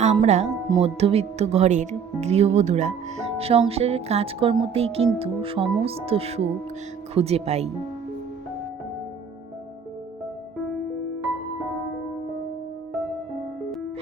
আমরা মধ্যবিত্ত ঘরের গৃহবধূরা সংসারের কাজকর্মতেই কিন্তু সমস্ত সুখ খুঁজে পাই।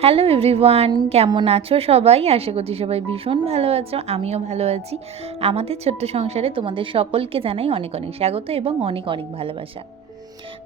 হ্যালো এভরিওয়ান কেমন আছো সবাই? আশা করছি সবাই ভীষণ ভালো আছো, আমিও ভালো আছি। আমাদের ছোট্ট সংসারে তোমাদের সকলকে জানাই অনেক অনেক স্বাগত এবং অনেক অনেক ভালোবাসা।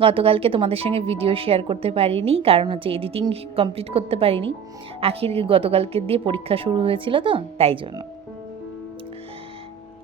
গতকালকে তোমাদের সঙ্গে ভিডিও শেয়ার করতে পারিনি, কারণ হচ্ছে এডিটিং কমপ্লিট করতে পারিনি। আখির গতকালকে দিয়ে পরীক্ষা শুরু হয়েছিল তো, তাই জন্য।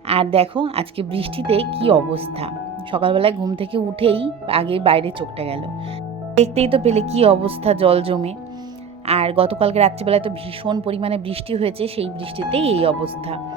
আর দেখো, আজকে বৃষ্টিতে কি অবস্থা। সকালবেলায় ঘুম থেকে উঠেই আগে বাইরে চোখটা গেল। দেখতেই তো পেলে কি অবস্থা জল জমে। আর গতকালকে রাত্রিবেলায় তো ভীষণ পরিমাণে বৃষ্টি হয়েছে, সেই বৃষ্টিতেই এই অবস্থা।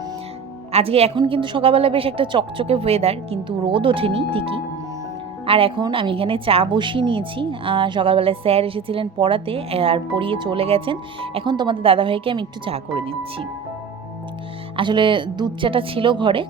আজকে এখন কিন্তু সকালবেলা বেশ একটা চকচকে ওয়েদার কিন্তু রোদ ওঠেনি ঠিকই। আর এখন আমি এখানে চা বসিয়ে নিয়েছি। সকালবেলায় স্যার এসেছিলেন পড়াতে, আর পড়িয়ে চলে গেছেন। এখন তোমাদের দাদাভাইকে আমি একটু চা করে দিচ্ছি। আসলে দুধ চাটা ছিল ঘরে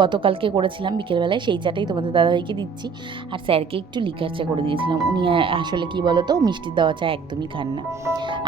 গতকালকে করেছিলাম, বিকেলবেলায় সেই চাটাই তোমাদের দাদাভাইকে দিচ্ছি। আর স্যারকে একটু লিকার চা করে দিয়েছিলাম। উনি আসলে কি বলো তো মিষ্টির দেওয়া চা একদমই খান না।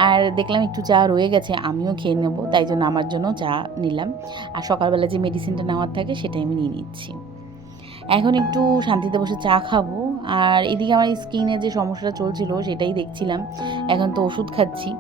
আর দেখলাম একটু চা রয়ে গেছে, আমিও খেয়ে নেব, তাই জন্য আমার জন্য চা নিলাম। আর সকালবেলা যে মেডিসিনটা নেওয়ার থাকে, সেটাই আমি নিয়ে নিচ্ছি। এখন একটু শান্তিতে বসে চা খাব। আর এদিকে আমার স্কিনে যে সমস্যাটা চলছিল সেটাই দেখছিলাম। এখন তো ওষুধ খাচ্ছি।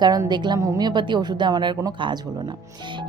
কারণ দেখলাম হোমিওপ্যাথি ওষুধে আমার আর কোনো কাজ হলো না।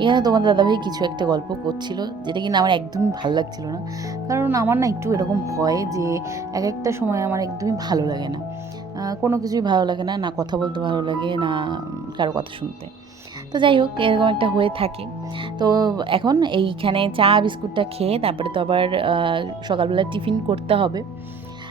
এখানে তোমার দাদাভাই কিছু একটা গল্প করছিল, যেটা কিনা আমার একদমই ভালো লাগছিল না। কারণ আমার না একটু এরকম হয় যে, এক একটা সময় আমার একদমই ভালো লাগে না। কোনো কিছুই ভালো লাগে না না কথা বলতে ভালো লাগে, না কারও কথা শুনতে। তো যাই হোক, এরকম একটা হয়ে থাকে। তো এখন এইখানে চা, বিস্কুটটা খেয়ে তারপরে তো আবার সকালবেলা টিফিন করতে হবে।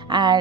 আর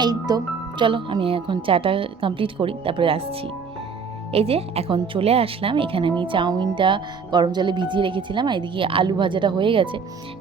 এই তো, চলো আমি এখন চাটা কমপ্লিট করি, তারপরে আসছি। এই যে, এখন চলে আসলাম। এখানে আমি চাউমিনটা গরম জলে ভিজিয়ে রেখেছিলাম আর এদিকে আলু ভাজাটা হয়ে গেছে।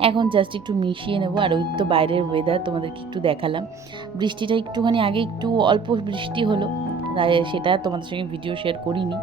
এখন জাস্ট একটু মিশিয়ে নেব। আর ওই তো বাইরের ওয়েদার তোমাদেরকে একটু দেখালাম। বৃষ্টিটা একটুখানি আগে একটু অল্প বৃষ্টি হলো। তাই সেটা তোমাদের সঙ্গে ভিডিও শেয়ার করিনি।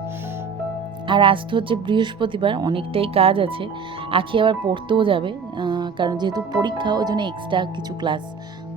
আর আজ তো হচ্ছে বৃহস্পতিবার, অনেকটাই কাজ আছে। আখি আবার পড়তেও যাবে কারণ যেহেতু পরীক্ষা, ওই জন্য এক্সট্রা কিছু ক্লাস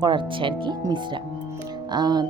করাচ্ছে আর কি মিসরা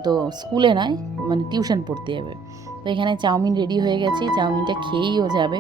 তো স্কুলে নয় মানে টিউশন পড়তে যাবে। তো এখানে চাউমিন রেডি হয়ে গেছে, চাউমিনটা খেয়েই ও যাবে।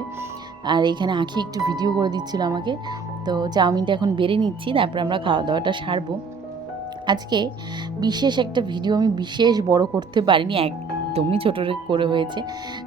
আর এখানে আখি একটু ভিডিও করে দিচ্ছিল আমাকে। তো চাউমিনটা এখন বেড়ে নিচ্ছি, তারপর আমরা খাওয়া দাওয়াটা সারবো। আজকে বিশেষ একটা ভিডিও আমি বিশেষ বড় করতে পারিনি, একদমই ছোটো করে হয়েছে।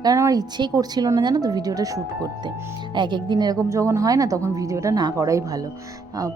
কারণ আমার ইচ্ছেই করছিল না জানো তো ভিডিওটা শ্যুট করতে। এক একদিন এরকম যখন হয় না, তখন ভিডিওটা না করাই ভালো।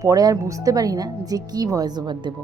পরে আর বুঝতে পারি না যে কী ভয়েস ওভার দেবো।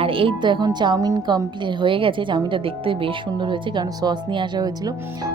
আর এই তো এখন চাউমিন কমপ্লিট হয়ে গেছে। চাউমিনটা দেখতে বেশ সুন্দর হয়েছে, কারণ সস নিয়ে আসা হয়েছিল।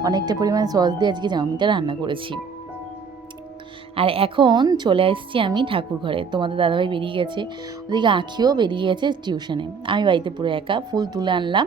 অনেকটা পরিমাণ সস দিয়ে আজকে চাউমিনটা রান্না করেছি। আর এখন চলে আসছি আমি ঠাকুর ঘরে। তোমাদের দাদাভাই বেরিয়ে গেছে। ওদিকে আঁখিও বেরিয়ে গেছে টিউশনে। আমি বাড়িতে পুরো একা, ফুল তুলে আনলাম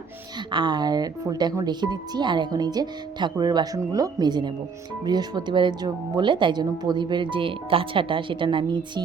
আর ফুলটা এখন রেখে দিচ্ছি আর এখন এই যে ঠাকুরের বাসনগুলো মেজে নেব। বৃহস্পতিবারের বলে তাই জন্য প্রদীপের যে কাছাটা সেটা নামিয়েছি।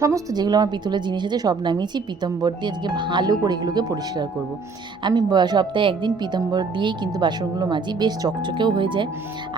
সমস্ত যেগুলো আমার পিতলের জিনিস আছে সব নামিয়েছি। পিতম্বর দিয়ে আজকে ভালো করে এগুলোকে পরিষ্কার করব। আমি সপ্তাহে একদিন পিতম্বর দিয়েই কিন্তু বাসনগুলো মাজি। বেশ চকচকেও হয়ে যায়।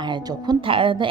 আর যখন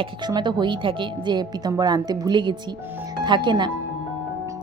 এক এক সময় তো হয়েই থাকে যে পিতম্বর আনতে ভুলে গেছি। থাকে না।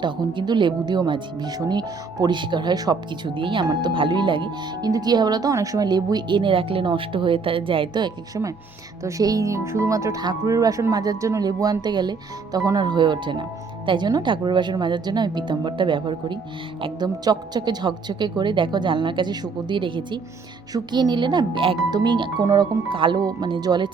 তখন কিন্তু লেবু দিয়েও মাজি ভীষণই পরিষ্কার হয় সব কিছু দিয়েই, আমার তো ভালোই লাগে। কিন্তু কী হয় বলো তো অনেক সময় লেবু এনে রাখলে নষ্ট হয়ে যায় তো এক এক সময়। তো সেই শুধুমাত্র ঠাকুরের বাসন মাজার জন্য লেবু আনতে গেলে তখন আর হয়ে ওঠে না। তাই জন্য ঠাকুরের বাসন মাজার জন্য আমি পিতম্বরটা ব্যবহার করি। একদম চকচকে ঝকঝকে করে, দেখো জানলার কাছে শুকো দিয়ে রেখেছি। শুকিয়ে নিলে না একদমই কোনো রকম কালো মানে জলে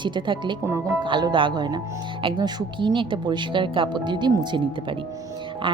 ছিটে থাকলে কোনো রকম কালো দাগ হয় না। একদম শুকিয়ে নিয়ে একটা পরিষ্কার কাপড় দিয়ে দিয়ে মুছে নিতে পারি।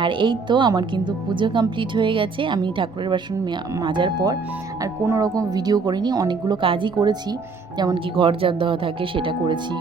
আর এই তো আমার কিন্তু পুজো কমপ্লিট হয়ে গেছে। আমি ঠাকুরের বাসন মাজার পর আর কোনো রকম ভিডিও করিনি, অনেকগুলো কাজই করেছি। যেমন কি ঘর যার দেওয়া থাকে সেটা করেছি।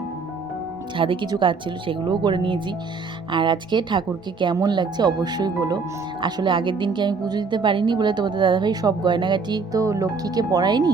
ছাদে কিছু কাজ ছিল সেগুলোও করে নিয়েছি। আর আজকে ঠাকুরকে কেমন লাগছে অবশ্যই বলো। আসলে আগের দিনকে আমি পুজো দিতে পারিনি বলে তোমাদের দাদাভাই সব গয়নাগাটি তো লক্ষ্মীকে পড়ায়নি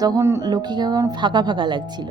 তখন লক্ষ্মীকে তখন ফাঁকা ফাঁকা লাগছিল।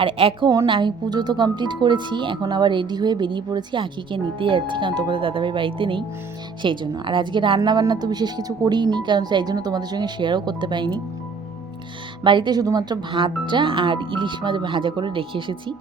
আর এখন আমি পুজো তো কমপ্লিট করেছি, এখন আবার রেডি হয়ে বেরিয়ে পড়েছি আঁকিকে নিতে যাচ্ছি কারণ তোমাদের দাদাভাই বাড়িতে নেই, সেই জন্য। আর আজকে রান্না বান্না তো বিশেষ কিছু করিই নি কারণ সেই জন্য তোমাদের সঙ্গে শেয়ারও করতে পারিনি। বাড়িতে শুধুমাত্র ভাতটা আর ইলিশ মাছ ভাজা করে রেখে এসেছি।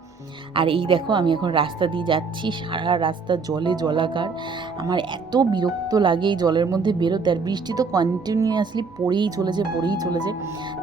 আর এই দেখো, আমি এখন রাস্তা দিয়ে যাচ্ছি, সারা রাস্তা জলে জলাকার। আমার এত বিরক্ত লাগে এই জলের মধ্যে বেরোতে, আর বৃষ্টি তো কন্টিনিউয়াসলি পড়েই চলেছে পড়েই চলেছে,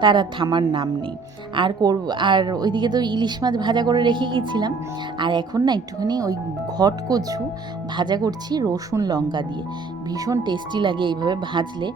তার আর থামার নাম নেই। আর করব আর ওইদিকে তো ইলিশ মাছ ভাজা করে রেখে গিয়েছিলাম। আর এখন না একটুখানি ওই ঘট কচু ভাজা করছি রসুন লঙ্কা দিয়ে। ভীষণ টেস্টি লাগে এইভাবে ভাজলে।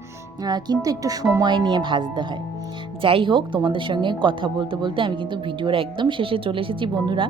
কিন্তু একটু সময় নিয়ে ভাজতে হয়। যাই হোক, তোমাদের সঙ্গে কথা বলতে বলতে আমি কিন্তু ভিডিওর একদম শেষে চলে এসেছি বন্ধুরা।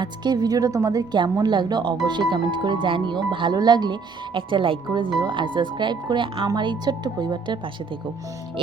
আজকের ভিডিওটা তোমাদের কেমন লাগল অবশ্যই কমেন্ট করে জানিও। ভালো লাগলে একটা লাইক করে দিও আর সাবস্ক্রাইব করে আমার এই ছোট্ট পরিবারটার পাশে থেকো।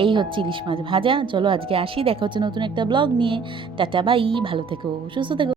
এই হচ্ছে ইলিশ মাছ ভাজা। চলো আজকে আসি। দেখা হচ্ছে নতুন একটা ব্লগ নিয়ে। টাটা বাই ভালো থেকো, সুস্থ থেকো।